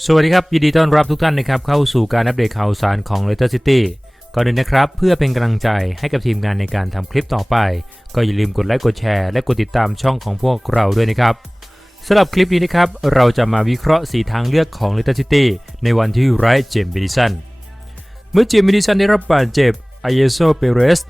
สวัสดีครับ ยินดีต้อนรับทุกท่านนะครับเข้าสู่การอัปเดตข่าวสารของ Leicester City ก่อนอื่นนะครับ เพื่อเป็นกำลังใจให้กับทีมงานในการทำคลิปต่อไป ก็อย่าลืมกดไลค์กดแชร์และกดติดตามช่องของพวกเราด้วยนะครับสำหรับคลิปนี้นะครับ เราจะมาวิเคราะห์4ทางเลือกของ Leicester City ในวันที่ไร้เจมส์เบดิสันเมื่อเจมส์เบดิสันได้รับบาดเจ็บอายโซเปเรส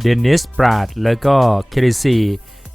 เดนิสปราดและก็เคเรซี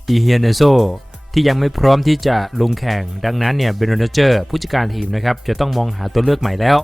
อีเฮียเนโซ ที่ยังไม่พร้อมที่จะลงแข่ง ดังนั้นเนี่ยเบนโรเจอร์ผู้จัดการทีมนะครับจะต้องมองหาตัวเลือกใหม่แล้ว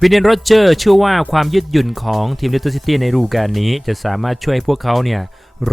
บินเดนโรเจอร์เชื่อว่าความยืดหยุ่นของทีมเลสเตอร์ซิตี้ในฤดูกาลนี้ จะสามารถช่วยให้พวกเขาเนี่ย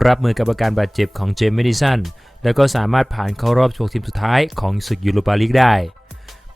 รับมือกับอาการบาดเจ็บของเจมส์เมดิสันแล้วก็สามารถผ่านเข้ารอบ16ทีมสุดท้ายของศึกยูโรปาลีกได้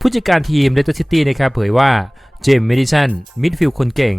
ผู้จัดการทีมเลสเตอร์ซิตี้นะครับเผยว่าเจมส์เมดิสันมิดฟิลด์คนเก่ง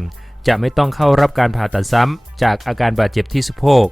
จะไม่ต้องเข้ารับการผ่าตัดซ้ำจากอาการบาดเจ็บที่สะโพก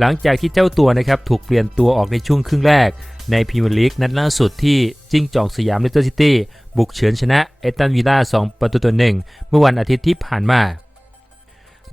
หลังจากที่เจ้าตัวนะครับถูกเปลี่ยนตัวออกในช่วงครึ่งแรก ในพรีเมียร์ลีกนัดล่าสุดที่จิ้งจอกสยามเลสเตอร์ซิตี้บุกเฉือนชนะเอตันวิลล่า2ประตูต่อหนึ่งเมื่อวันอาทิตย์ที่ผ่านมา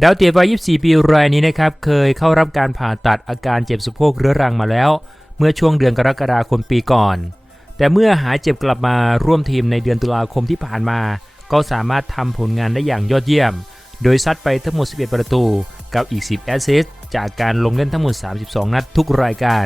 ดาวเตะวัย 24 ปีรายนี้นะครับเคยเข้ารับการผ่าตัดอาการเจ็บสะโพกเรื้อรังมาแล้ว เมื่อช่วงเดือนกรกฎาคมปีก่อน แต่เมื่อหายเจ็บกลับมาร่วมทีมในเดือนตุลาคมที่ผ่านมา ก็สามารถทำผลงานได้อย่างยอดเยี่ยม โดยซัดไปทั้งหมด 11 ประตูกับอีก 10 แอสซิสต์ จากการลงเล่นทั้งหมด 32 นัดทุกรายการ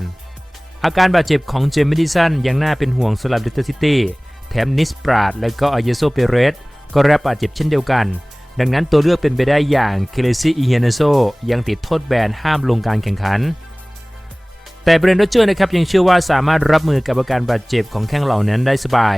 อาการบาดเจ็บของเจมส์ดิสันยังน่าเป็นห่วงสำหรับเดตเตอร์ซิตี้แถมนิสปราดและก็อายโซเปเรสก็รับบาดเจ็บเช่นเดียวกัน ดังนั้นตัวเลือกเป็นไปได้อย่างเคเลซี่อีเฮเนโซยังติดโทษแบนห้ามลงการแข่งขัน แต่เบรนด์โรเจอร์นะครับยังเชื่อว่าสามารถรับมือกับอาการบาดเจ็บของแข้งเหล่านั้นได้สบาย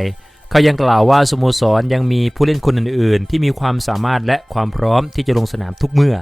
เขายังกล่าวว่าสโมสรยังมีผู้เล่นคนอื่นๆ ที่มีความสามารถและความพร้อมที่จะลงสนามทุกเมื่อ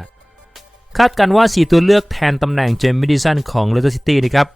คาดกันว่า 4 ตัวเลือกแทนตำแหน่งเจมมิดิสันของเลสเตอร์ซิตี้นะครับ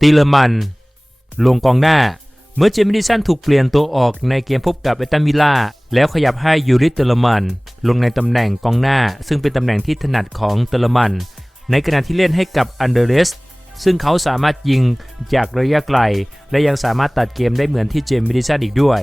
ตีเลอร์มัน ลงกองหน้า เมื่อเจมส์มิดิสันถูกเปลี่ยนตัวออกในเกมพบกับเอตันวิล่าแล้วขยับให้ยูริเตเลอร์มัน ลงในตำแหน่งกองหน้า ซึ่งเป็นตำแหน่งที่ถนัดของเตเลอร์มัน ในขณะที่เล่นให้กับอันเดอร์เลสซึ่งเขาสามารถยิงจากระยะไกล และยังสามารถตัดเกมได้เหมือนที่เจมมิดิสันอีกด้วย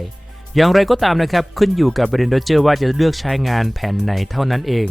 อย่างไรก็ตามนะครับขึ้นอยู่กับเบรนโดเจอร์ว่าจะเลือกใช้งานแผนไหนเท่านั้นเอง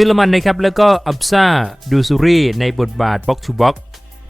ติลมันนะครับแล้วก็อับซาดูซูรีในบทบาทบ็อกทูบ็อก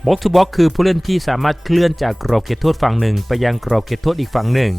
บ็อกทูบ็อกคือผู้เล่นที่สามารถเคลื่อนจากกรอบเขตโทษฝั่งหนึ่ง ไปยังกรอบเขตโทษอีกฝั่งหนึ่ง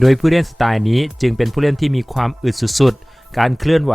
โดยผู้เล่นสไตล์นี้จึงเป็นผู้เล่นที่มีความอึดสุดๆ การเคลื่อนไหว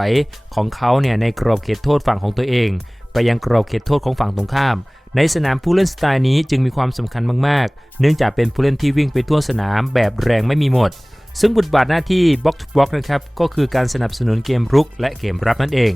ของเขาเนี่ยในกรอบเขตโทษฝั่งของตัวเอง ไปยังกรอบเขตโทษของฝั่งตรงข้าม ในสนามผู้เล่นสไตล์นี้จึงมีความสำคัญมากๆ เนื่องจากเป็นผู้เล่นที่วิ่งไปทั่วสนามแบบแรงไม่มีหมด ซึ่งบทบาทหน้าที่บ็อกทูบ็อกนะครับก็คือการสนับสนุนเกมรุกและเกมรับนั่นเอง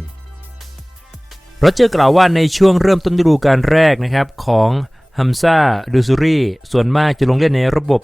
โรเจอร์กล่าวว่าในช่วงเริ่มต้นฤดูกาลแรกนะครับของฮัมซาดูซูรีส่วนมากจะลงเล่นในระบบ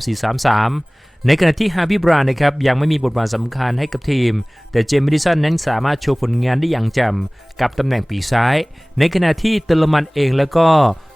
4-3-3 ในขณะที่ฮาบิบรานะครับยังไม่มีบทบาทสำคัญให้กับทีม แต่เจมส์มิดิสันนั้นสามารถโชว์ผลงานได้อย่างจ่มกับตำแหน่งปีซ้าย ในขณะที่เตลมันเองแล้วก็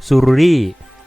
ซูรูรี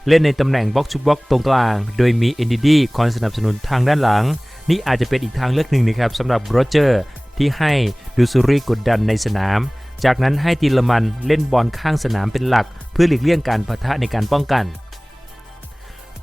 เล่นในตำแหน่งบ็อกซ์ทูบ็อกตรงกลาง โดยมีเอนดิดีคอยสนับสนุนทางด้านหลัง นี่อาจจะเป็นอีกทางเลือกหนึ่งนะครับสำหรับโรเจอร์ที่ให้ดูซูรีกดดันในสนาม จากนั้นให้ตีลมันเล่นบอลข้างสนามเป็นหลัก เพื่อหลีกเลี่ยงการปะทะในการป้องกัน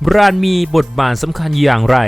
บรานมีบทบาทสำคัญอย่างไร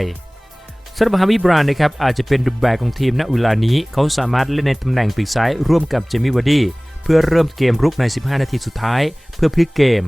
สำหรับฮาวิบรานนะครับอาจจะเป็นดุแบกของทีมณเวลานี้เขาสามารถเล่นในตำแหน่งปีกซ้ายร่วมกับเจมี่วาร์ดี้เพื่อเริ่มเกมรุกใน 15 นาทีสุดท้าย เพื่อพลิกเกม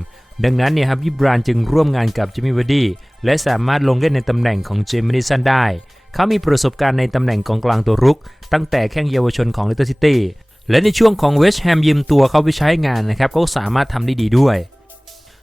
ดังนั้นเนี่ยฮาวิบรานจึงร่วมงานกับเจมี่วาร์ดี้และสามารถลงเล่นในตำแหน่งของเจมี่ดิสันได้ เขามีประสบการณ์ในตำแหน่งกองกลางตัวรุก ตั้งแต่แข้งเยาวชนของเลสเตอร์ซิตี้ และในช่วงของเวสต์แฮมยืมตัวเขาไปใช้งานนะครับก็สามารถทำได้ดีด้วย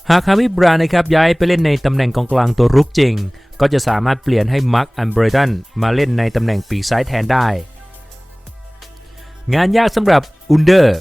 หากฮาวิบรานนะครับย้ายไปเล่นในตำแหน่งกองกลางตัวรุกจริง ก็จะสามารถเปลี่ยนให้มาร์คอันเบรดันมาเล่นในตำแหน่งปีกซ้ายแทนได้ งานยากสำหรับอุนเดอร์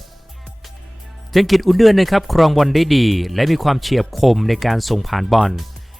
เจงกิตอุนเดอร์นะครับครองบอลได้ดี และมีความเฉียบคมในการส่งผ่านบอล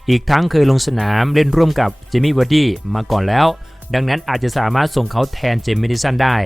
อีกทั้งเคยลงสนามเล่นร่วมกับเจมี่วาร์ดี้มาก่อนแล้ว ดังนั้นอาจจะสามารถส่งเขาแทนเจมี่ดิสันได้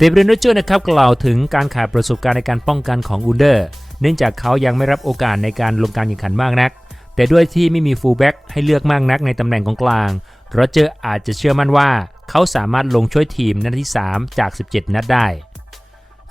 เตเบรนโรเจอร์นะครับกล่าวถึงการขาดประสบการณ์ในการป้องกันของอุนเดอร์ เนื่องจากเขายังไม่รับโอกาสในการลงการแข่งขันมากนัก แต่ด้วยที่ไม่มีฟูลแบ็กให้เลือกมากนักในตำแหน่งของกลางโรเจอร์อาจจะเชื่อมั่นว่า เขาสามารถลงช่วยทีมนัดที่ 3 จาก 17 นัดได้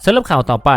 สำหรับข่าวต่อไป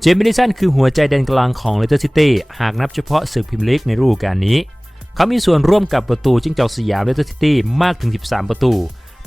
เจมินิสันคือหัวใจแดนกลางของเลสเตอร์ซิตี้หากนับเฉพาะศึกพรีเมียร์ลีกในฤดูกาลนี้ เขามีส่วนร่วมกับประตูจิ้งจอกสยามเลสเตอร์ซิตี้มากถึง 13 ประตู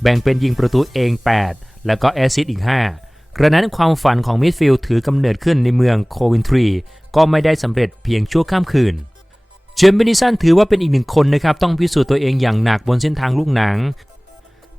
แบ่งเป็นยิงประตูเอง 8 แล้วก็แอซิสต์อีก 5 กระนั้นความฝันของมิดฟิลด์ถือกำเนิดขึ้นในเมืองโควินทรี ก็ไม่ได้สำเร็จเพียงชั่วข้ามคืนเจมส์เมดิสันถือว่าเป็นอีกหนึ่งคนนะครับ ต้องพิสูจน์ตัวเองอย่างหนักบนเส้นทางลูกหนัง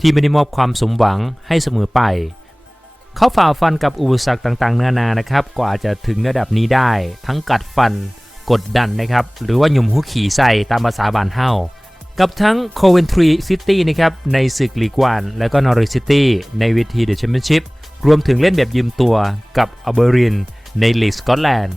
ที่ไม่ได้มอบความสมหวังให้เสมอไป เขาฝ่าฟันกับอุปสรรคต่างๆ นานานะครับกว่าจะถึงระดับนี้ได้ ทั้งกัดฟัน กดดันนะครับ หรือว่าหยุ่มหุขี่ใส่ตามภาษาบานเฮา กับทั้งโคเวนทรีซิตี้นะครับในศึกลีกวันและก็นอริซิตี้ในเวทีเดอะแชมเปี้ยนชิพรวมถึงเล่นแบบยืมตัวกับอเบอรินในลีกสกอตแลนด์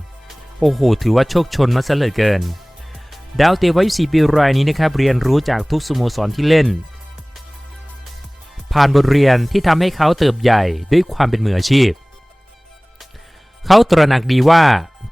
โอ้โห ถือว่าโชคชนมาซะเหลือเกิน ดาวเตะวัย4ปีรายนี้นะครับเรียนรู้จากทุกสโมสรที่เล่น ผ่านบทเรียนที่ทำให้เขาเติบใหญ่ด้วยความเป็นมืออาชีพ เขาตระหนักดีว่า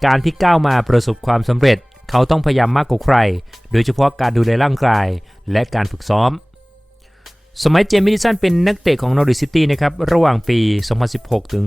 การที่ก้าวมาประสบความสำเร็จ เขาต้องพยายามมากกว่าใคร ดยเฉพาะการดูแลร่างกาย และการฝึกซ้อม สมัยเจมส์มิดิสันเป็นนักเตะของนอริซิตี้นะครับระหว่างปี 2016 ถึง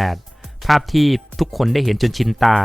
2018 ภาพที่ทุกคนได้เห็นจนชินตา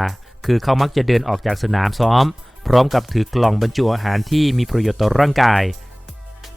คือเขามักจะเดินออกจากสนามซ้อม พร้อมกับถือกล่องบรรจุอาหารที่มีประโยชน์ต่อร่างกาย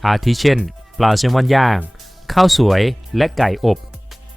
อาทิเช่น ปลาแซลมอนย่าง ข้าวสวยและไก่อบ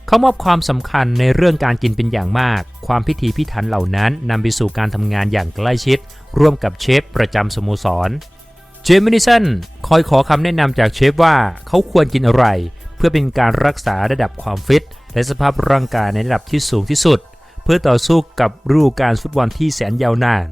เขามอบความสำคัญในเรื่องการกินเป็นอย่างมาก ความพิถีพิถันเหล่านั้นนำไปสู่การทำงานอย่างใกล้ชิด ร่วมกับเชฟประจำสโมสร เจมินิสันคอยขอคำแนะนำจากเชฟว่าเขาควรกินอะไร เพื่อเป็นการรักษาระดับความฟิต และสภาพร่างกายในระดับที่สูงที่สุด เพื่อต่อสู้กับฤดูกาลฟุตบอลที่แสนยาวนาน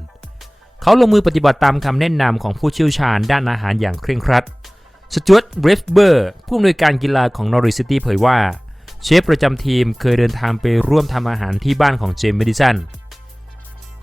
เขาลงมือปฏิบัติตามคำแนะนำของผู้เชี่ยวชาญด้านอาหารอย่างเคร่งครัดสจวตเรฟเบอร์ผู้อำนวยการกีฬาของนอริซิตี้เผยว่า เชฟประจำทีมเคยเดินทางไปร่วมทำอาหารที่บ้านของเจมส์เมดิสัน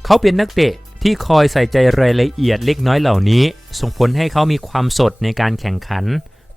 เขาเป็นนักเตะที่คอยใส่ใจรายละเอียดเล็กน้อยเหล่านี้ ส่งผลให้เขามีความสดในการแข่งขัน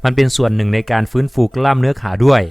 มันเป็นส่วนหนึ่งในการฟื้นฟูกล้ามเนื้อขาด้วย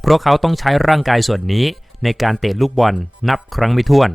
เพราะเขาต้องใช้ร่างกายส่วนนี้ในการเตะลูกบอลนับครั้งไม่ถ้วน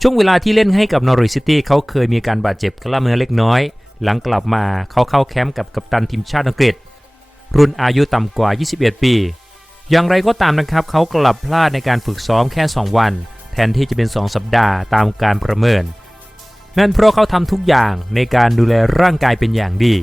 ช่วงเวลาที่เล่นให้กับนอริซิตี้เขาเคยมีการบาดเจ็บกล้ามเนื้อเล็กน้อย หลังกลับมาเขาเข้าแคมป์กับกัปตันทีมชาติอังกฤษ รุ่นอายุต่ำกว่า 21 ปี อย่างไรก็ตามนะครับเขากลับพลาดในการฝึกซ้อมแค่ 2 วัน แทนที่จะเป็น 2 สัปดาห์ตามการประเมิน นั่นเพราะเขาทำทุกอย่างในการดูแลร่างกายเป็นอย่างดี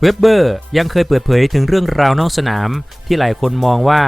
เวบเบอร์ยังเคยเปิดเผยถึงเรื่องราวนอกสนาม ที่หลายคนมองว่า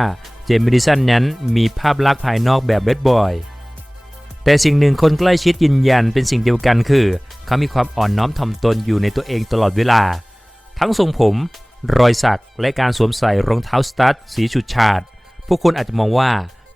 เจมส์ดิสันนั้นมีภาพลักษณ์ภายนอกแบบเบดบอยแต่สิ่งหนึ่งคนใกล้ชิดยืนยันเป็นสิ่งเดียวกันคือ เขามีความอ่อนน้อมถ่อมตนอยู่ในตัวเองตลอดเวลา ทั้งทรงผม รอยสัก และการสวมใส่รองเท้าสตั๊ดสีฉูดฉาด พวกคนอาจจะมองว่า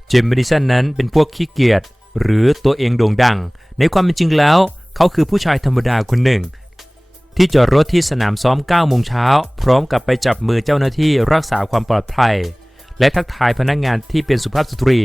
เจมส์เมดิสันนั้นเป็นพวกขี้เกียจหรือตัวเองโด่งดัง ในความเป็นจริงแล้ว เขาคือผู้ชายธรรมดาคนหนึ่ง ที่จอดรถที่สนามซ้อม9โมงเช้า พร้อมกับไปจับมือเจ้าหน้าที่รักษาความปลอดภัย และทักทายพนักงานที่เป็นสุภาพสตรี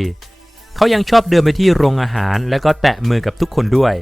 เขายังชอบเดินไปที่โรงอาหาร และก็แตะมือกับทุกคนด้วย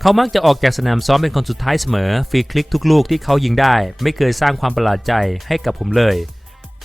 เขามักจะออกจากสนามซ้อมเป็นคนสุดท้ายเสมอ ฟรีคลิกทุกลูกที่เขายิงได้ ไม่เคยสร้างความประหลาดใจให้กับผมเลย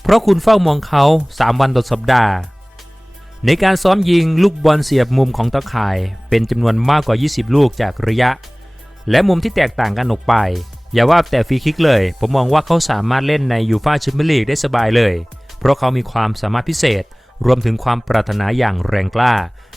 เพราะคุณเฝ้ามองเขา 3 วันต่อสัปดาห์ ในการซ้อมยิงลูกบอลเสียบมุมของตะข่าย เป็นจำนวนมากกว่า 20 ลูกจากระยะ และมุมที่แตกต่างกันออกไป อย่าว่าแต่ฟรีคิกเลย ผมมองว่าเขาสามารถเล่นในยูฟาแชมเปี้ยนลีกได้สบายเลย เพราะเขามีความสามารถพิเศษ รวมถึงความปรารถนาอย่างแรงกล้า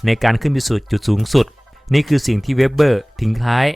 ในการขึ้นไปสู่จุดสูงสุด นี่คือสิ่งที่เวบเบอร์ทิ้งท้าย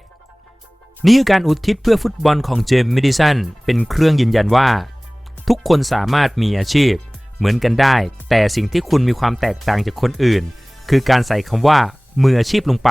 นี่คือการอุทิศเพื่อฟุตบอลของเจมส์มิดิสันเป็นเครื่องยืนยันว่า ทุกคนสามารถมีอาชีพ เหมือนกันได้ แต่สิ่งที่คุณมีความแตกต่างจากคนอื่น คือการใส่คำว่ามืออาชีพลงไป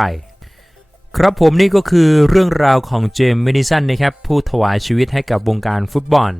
ครับผมนี่ก็คือเรื่องราวของเจมส์มิดิสันนะครับผู้ถวายชีวิตให้กับวงการฟุตบอล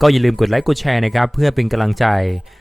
ก็อย่าลืมกดไลค์กดแชร์นะครับ เพื่อเป็นกำลังใจ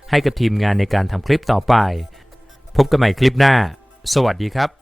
ให้กับทีมงานในการทำคลิปต่อไป พบกันใหม่คลิปหน้า สวัสดีครับ